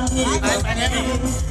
านที่ไปนี้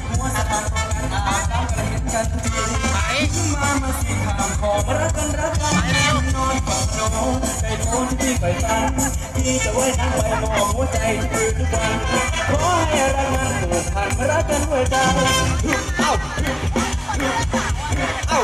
หัวสะพานของกันอาบน้ำกันเห็นกันทีมามาสิถามขอมารักกันรักกันนอนฝันน้องใจโน้นที่กันที่จะไว้ทั้งไปมอบหัวใจที่ทุกวันขอให้รักมันผูกพันมารักกันด้วยใจเอ้าเอ้า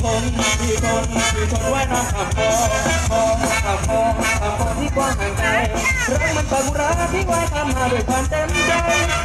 ทนที่ทนที่ทนไว้น้องขับคอคอ ทิ้งไว้ทำมาด้วยความเต็มใจ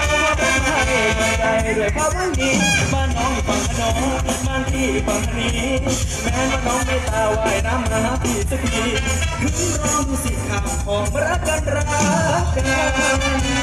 เพราะว่าเป็นให้ใจด้วยความหวังดีบ้านน้องอยู่ฝั่งขนมบ้านที่ฝั่งนี้ แม้ว่าน้องไม่ตาว่ายน้ำมาหาพี่สักทีขึ้นร้องสิขับของรักกันรักกัน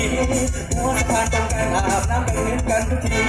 ดีหัวสะพานตรงกลางอาบน้ำกันเห็นกันทุกที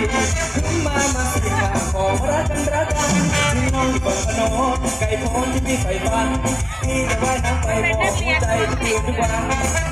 ขึ้นมามาสิข่าของรักกันรักกันน้องอยู่ฝั่งขนมไก่พนที่พี่ใฝ่ฝันที่จะว่ายน้ำไปมอบหัวใจทุกคืนทุกวัน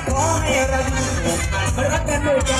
ขอให้รักกันผูกพันมารักกันด้วยใจ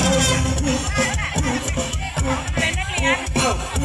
เป็นนักเรียน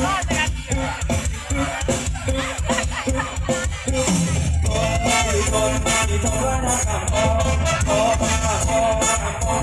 รอดจากที่ทนที่ทนว่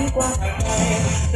ที่กว้างห่างไกล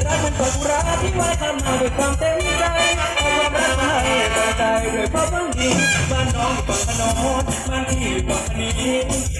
รักมันกุระที่ไว้ทำมาด้วยความเต็มใจเอาความรักมาให้กำลังใจด้วยความหวังดีบ้านน้องฝั่งขนมบ้านที่ฝั่งคณี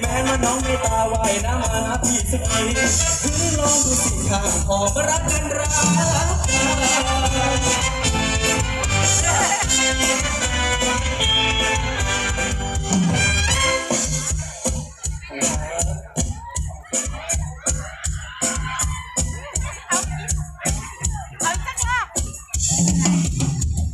แม้ว่าน้องไม่ตาว่ายน้ำมาหาพี่สักทีถึงลองดูสิข้างคอมารักกันรัก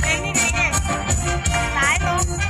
เพลงนี้ดีไงสายลงดนต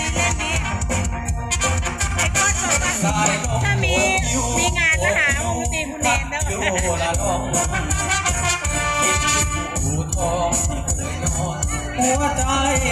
รีเล่นดีไอ้ก้อนบอกว่าถ้ามี มีงานก็หาวงดนตรีคุณเนนแล้วอยู่ละน้อง หัวใจ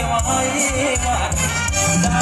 ไว้วัน